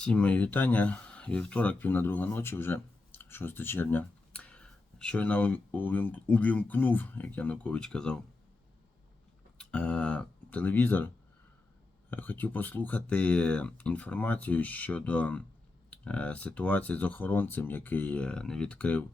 Всім мої вітання. Вівторок, пів на друга ночі, вже 6 червня. Щойно увімкнув, як Янукович казав, е, телевізор. Е, Хотів послухати інформацію щодо е, ситуації з охоронцем, який не відкрив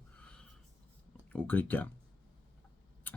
укриття.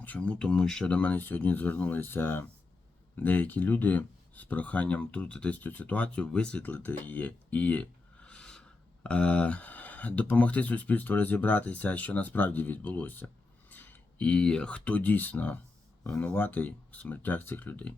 Чому? Тому що до мене сьогодні звернулися деякі люди з проханням втрутитись цю ситуацію, висвітлити її і е, допомогти суспільству розібратися, що насправді відбулося, і хто дійсно винуватий в смертях цих людей.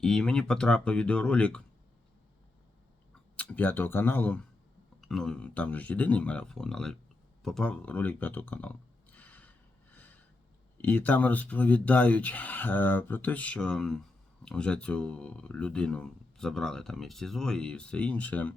І мені потрапив відеоролик п'ятого каналу. Ну, там же ж єдиний марафон, але попав ролик п'ятого каналу. І там розповідають е, про те, що вже цю людину забрали там і в СІЗО, і все інше.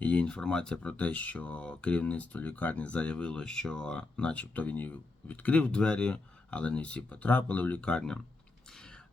І є інформація про те, що керівництво лікарні заявило, що начебто він відкрив двері, але не всі потрапили в лікарню.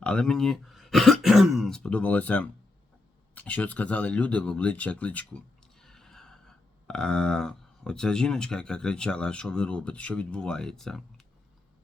Але мені сподобалося, що сказали люди в обличчя кличку. А, оця жіночка, яка кричала, що ви робите, що відбувається.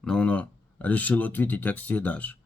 Ну, воно вирішило відповідати, як ж.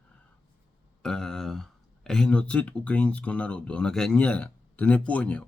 Е, геноцид українського народу. Вона каже, ні, ти не поняв.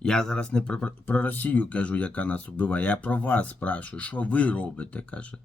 Я зараз не про, про Росію кажу, яка нас убиває, я про вас спрашую, що ви робите, каже.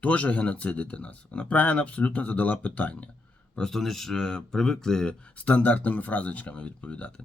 Тоже геноцидите нас? Вона правильно абсолютно задала питання. Просто вони ж е, привикли стандартними фразочками відповідати.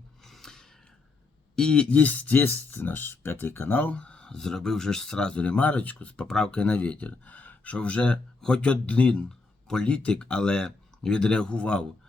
І, естественно ж, п'ятий канал зробив вже ж ремарочку з поправкою на вітер, що вже хоч один політик, але відреагував е,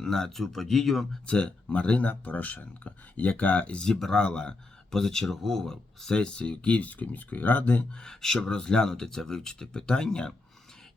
на цю подію, це Марина Порошенко, яка зібрала позачергову сесію Київської міської ради, щоб розглянути це, вивчити питання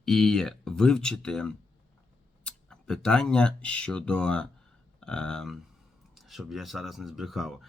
і вивчити питання щодо, е, щоб я зараз не збрехав,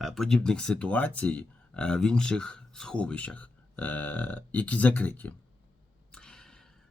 е, подібних ситуацій е, в інших сховищах, е, які закриті.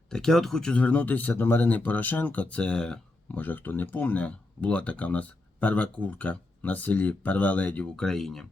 Так я от хочу звернутися до Марини Порошенко. Це, може хто не пам'ятає, була така в нас перша курка на селі, перша леді в Україні.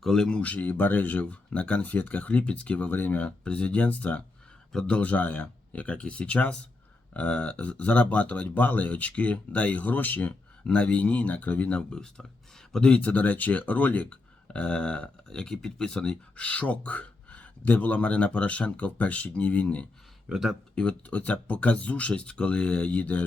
Коли муж її барижив на конфетках в Липецке во время президентства, продовжує, як і зараз, е, зарабатувати бали, очки, да і гроші на війні, на крові, на вбивствах. Подивіться, до речі, ролик, е, який підписаний Шок, де була Марина Порошенко в перші дні війни. І, ота, і от оця показушість, коли їде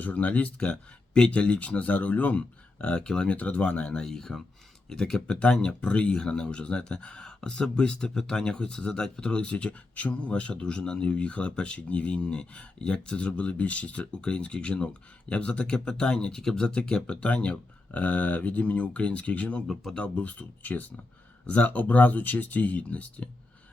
журналістка, Петя лічно за рулем, е, кілометра два, наверное, їхав. І таке питання проігране вже, знаєте, особисте питання хочеться задати Петро Олексійовичу, чому ваша дружина не уїхала перші дні війни? Як це зробили більшість українських жінок? Я б за таке питання, тільки б за таке питання е, від імені українських жінок би подав би в суд, чесно, за образу честі і гідності.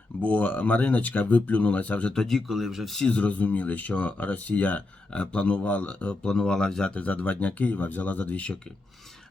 Бо Мариночка виплюнулася вже тоді, коли вже всі зрозуміли, що Росія е, планувала, е, планувала взяти за два дня Києва, взяла за дві щоки.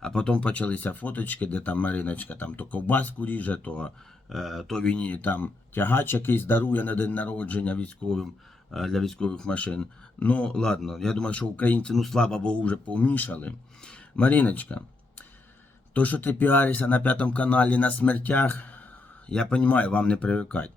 А потім почалися фоточки, де там Мариночка там то ковбаску ріже, то, е, то війні там тягач якийсь дарує на день народження військовим для військових машин. Ну, ладно, я думаю, що українці, ну слава Богу, вже помішали. Мариночка, то, що ти піаришся на п'ятому каналі на смертях, я розумію, вам не привикати.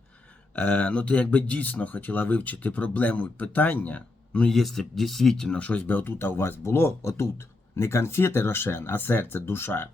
Е, ну, ти якби дійсно хотіла вивчити проблему і питання, ну, якщо б дійсно щось би отут у вас було, отут, не конфети Рошен, а серце, душа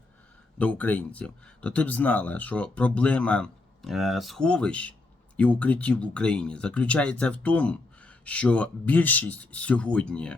до українців, то ти б знала, що проблема е, сховищ і укриттів в Україні заключається в тому, що більшість сьогодні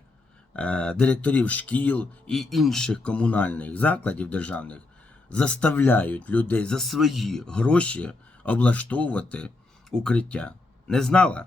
е, директорів шкіл і інших комунальних закладів державних заставляють людей за свої гроші облаштовувати укриття. Не знала?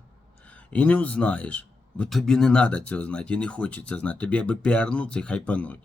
І не узнаєш, бо тобі не треба цього знати і не хочеться знати. Тобі аби піарнутися і хайпануть.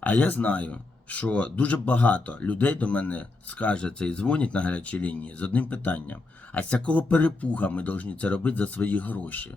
А я знаю, що дуже багато людей до мене скажеться і дзвонять на гарячій лінії з одним питанням: а з якого перепуга ми повинні це робити за свої гроші,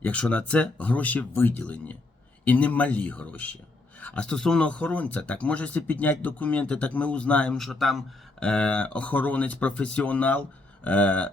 якщо на це гроші виділені і немалі гроші. А стосовно охоронця, так може якщо підняти документи, так ми узнаємо, що там е, охоронець професіонал е, е,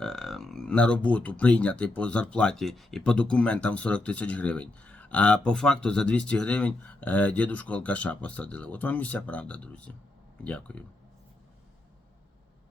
на роботу прийнятий по зарплаті і по документам 40 тисяч гривень. А по факту за 200 гривень е, дідушку алкаша посадили. От вам і вся правда, друзі. Дякую.